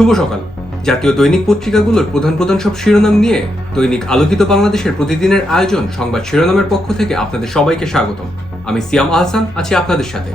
শুভ সকাল। জাতীয় দৈনিক পত্রিকাগুলোর প্রধান প্রধান সব শিরোনাম নিয়ে দৈনিক আলোকিত বাংলাদেশের প্রতিদিনের আয়োজন সংবাদ শিরোনামের পক্ষ থেকে আপনাদের সবাইকে স্বাগতম। আমি সিয়াম আহসান, আছি আপনাদের সাথে।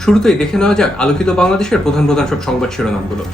শুরুতেই দেখে নেওয়া যাক আলোকিত বাংলাদেশের প্রধান প্রধান সব সংবাদ শিরোনামগুলো।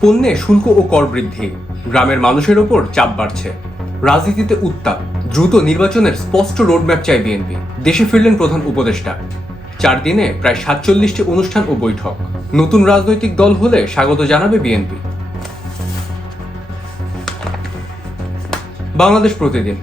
পণ্যে শুল্ক ও কর বৃদ্ধি। গ্রামের মানুষের ওপর চাপ বাড়ছে। রাজনীতিতে উত্তাপ। দ্রুত নির্বাচনের স্পষ্ট রোডম্যাপ চায় বিএনপি। দেশে ফিরলেন প্রধান উপদেষ্টা। চার দিনে প্রায় সাতচল্লিশটি অনুষ্ঠান ও বৈঠক। নতুন রাজনৈতিক দল হলে স্বাগত জানাবে বিএনপি। বাংলাদেশ প্রতিদিন।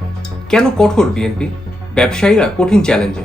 কেন কঠোর বিএনপি? ব্যবসায়ীরা কঠিন চ্যালেঞ্জে।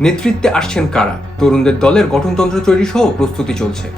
নেতৃত্বে আসছেন কারা? তরুণদের দলের গঠনতন্ত্র তৈরি সহ প্রস্তুতি চলছে।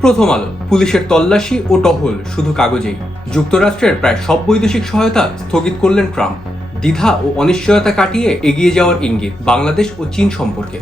প্রথম আলো, পুলিশের তল্লাশি ও টহল শুধু কাগজেই। যুক্তরাষ্ট্রের প্রায় সব বৈদেশিক সহায়তা স্থগিত করলেন ট্রাম্প। দ্বিধা ও অনিশ্চয়তা কাটিয়ে এগিয়ে যাওয়ার ইঙ্গিত বাংলাদেশ ও চীন সম্পর্কে।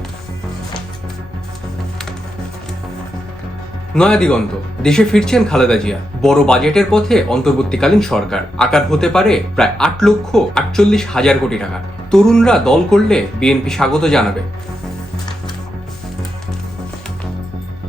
নয়া দিগন্ত, দেশে ফিরছেন খালেদা জিয়া। বড় বাজেটের পথে অন্তর্বর্তীকালীন সরকার। আকার হতে পারে প্রায় আট লক্ষ আটচল্লিশ হাজার কোটি টাকা। তরুণরা দল করলে বিএনপি স্বাগত জানাবে।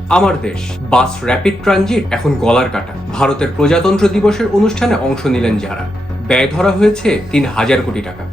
আমার দেশ, বাস র্যাপিড ট্রানজিট এখন গলার কাটা। ভারতের প্রজাতন্ত্র দিবসের অনুষ্ঠানে অংশ নিলেন যারা। ব্যয় ধরা হয়েছে তিন হাজার কোটি টাকা।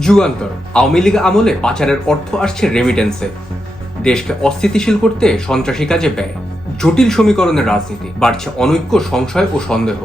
যুগান্তর। আওয়ামী লীগ আমলে পাচারের অর্থ আসছে রেমিটেন্সে দেশকে অস্থিতিশীল করতে সন্ত্রাসী কাজে ব্যয়। জটিল সমীকরণের রাজনীতি। বাড়ছে অনৈক্য সংশয় ও সন্দেহ।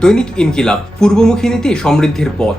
দৈনিক ইনকিলাব। পূর্বমুখী নীতি সমৃদ্ধির পথ।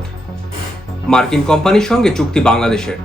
মার্কিন কোম্পানির সঙ্গে চুক্তি বাংলাদেশের।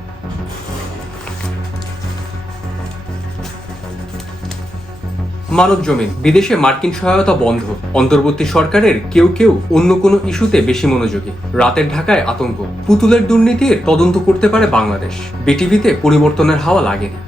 মানব জমিন। বিদেশে মার্কিন সহায়তা বন্ধ। অন্তর্বর্তী সরকারের কেউ কেউ অন্য কোনো ইস্যুতে বেশি মনোযোগী। রাতের ঢাকায় আতঙ্ক। পুতুলের দুর্নীতির তদন্ত করতে পারে বাংলাদেশ। বিটিভিতে পরিবর্তনের হাওয়া লাগেনি।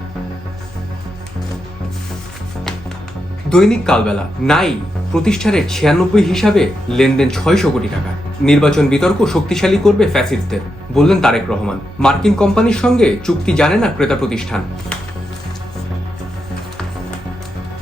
দৈনিক কালবেলা, নাই, প্রতিষ্ঠানের ছিয়ানব্বই হিসাবে লেনদেন ছয়শো কোটি টাকা। নির্বাচন বিতর্ক শক্তিশালী করবে ফ্যাসিস্টদের, বললেন তারেক রহমান। মার্কিন কোম্পানির সঙ্গে চুক্তি জানে না ক্রেতা প্রতিষ্ঠান।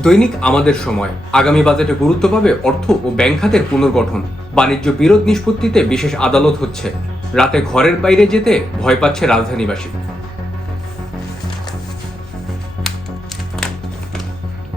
দৈনিক আমাদের সময়। আগামী বাজেটে গুরুত্ব পাবে অর্থ ও ব্যাংক খাতের পুনর্গঠন। বাণিজ্য বিরোধ নিষ্পত্তিতে বিশেষ আদালত হচ্ছে। রাতে ঘরের বাইরে যেতে ভয় পাচ্ছে রাজধানীবাসী।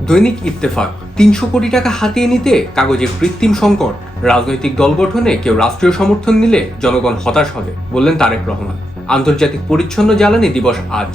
দৈনিক ইত্তেফাক, তিনশো কোটি টাকা হাতিয়ে নিতে কাগজে কৃত্রিম সংকট। রাজনৈতিক দল গঠনে কেউ রাষ্ট্রীয় সমর্থন নিলে জনগণ হতাশ হবে, বললেন তারেক রহমান। আন্তর্জাতিক পরিচ্ছন্ন জ্বালানি দিবস আজ।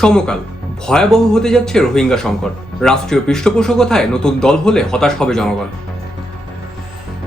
সমকাল। ভয়াবহ হতে যাচ্ছে রোহিঙ্গা সংকট। রাষ্ট্রীয় পৃষ্ঠপোষকতায় নতুন দল হলে হতাশ হবে জনগণ।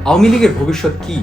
আওয়ামী লীগের ভবিষ্যৎ কি?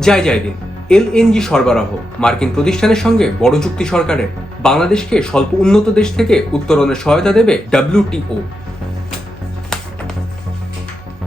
যায় যাই দিন। এলএনজি সরবরাহ। মার্কিন প্রতিষ্ঠানের সঙ্গে বড় চুক্তি সরকারের। বাংলাদেশকে স্বল্প উন্নত দেশ থেকে উত্তরণের সহায়তা দেবে ডাব্লিউটিও।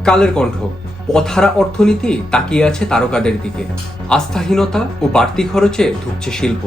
কালের কণ্ঠ। পথারা অর্থনীতি তাকিয়ে আছে তারকাদের দিকে। আস্থাহীনতা ও বাড়তি খরচে ধুকছে শিল্প।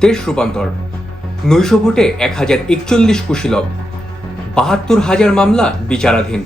দেশ রূপান্তর। নৈশ ভোটে এক হাজার একচল্লিশ কুশীলভ বাহাত্তর হাজার মামলা বিচারাধীন।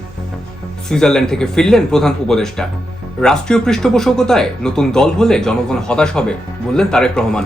সুইজারল্যান্ড থেকে ফিরলেন প্রধান উপদেষ্টা। রাষ্ট্রীয় পৃষ্ঠপোষকতায় নতুন দল হলে জনগণ হতাশ হবে, বললেন তারেক রহমান।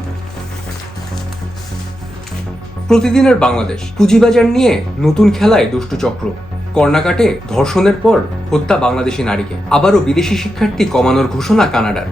প্রতিদিনের বাংলাদেশ, পুঁজিবাজার নিয়ে নতুন খেলায় দুষ্টু চক্র। কর্ণাকাটে ধর্ষণের পর হত্যা বাংলাদেশি নারীকে। আবারও বিদেশি শিক্ষার্থী কমানোর ঘোষণা কানাডার।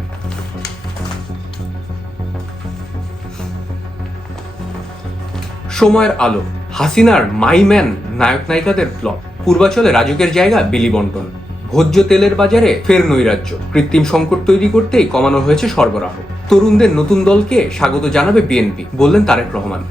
সময়ের আলো, হাসিনার মাইম্যান নায়ক নায়িকাদের প্লট পূর্বাচলে রাজুকের জায়গা বিলি বন্টন। ভোজ্য তেলের বাজারে ফের নৈরাজ্য। কৃত্রিম সংকট তৈরি করতেই কমানো হয়েছে সরবরাহ। তরুণদের নতুন দলকে স্বাগত জানাবে বিএনপি, বললেন তারেক রহমান।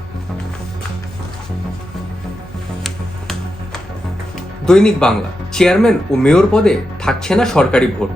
দৈনিক বাংলা, চেয়ারম্যান ও মেয়র পদে থাকছে না সরকারি ভোট।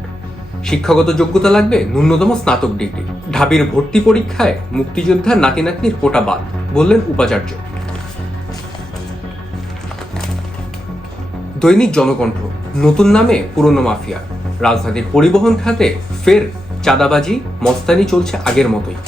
শিক্ষাগত যোগ্যতা লাগবে ন্যূনতম স্নাতক ডিগ্রি। ঢাবির ভর্তি পরীক্ষায় মুক্তিযোদ্ধার নাতি নাতনির কোটা বাদ, বললেন উপাচার্য। দৈনিক জনকণ্ঠ, নতুন নামে পুরনো মাফিয়া। রাজধানীর পরিবহন খাতে ফের চাঁদাবাজি, মস্তানি চলছে আগের মতোই।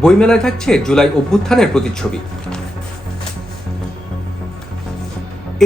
বইমেলায় থাকছে জুলাই অভ্যুত্থানের প্রতিচ্ছবি।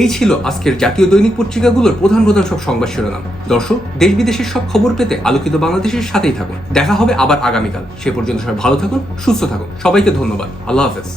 এই ছিল আজকের জাতীয় দৈনিক পত্রিকাগুলোর প্রধান প্রধান সব সংবাদ শিরোনাম। দর্শক, দেশ বিদেশের সব খবর পেতে আলোকিত বাংলাদেশের সাথেই থাকুন। দেখা হবে আবার আগামীকাল। সে পর্যন্ত সবাই ভালো থাকুন, সুস্থ থাকুন। সবাইকে ধন্যবাদ। আল্লাহ হাফেজ।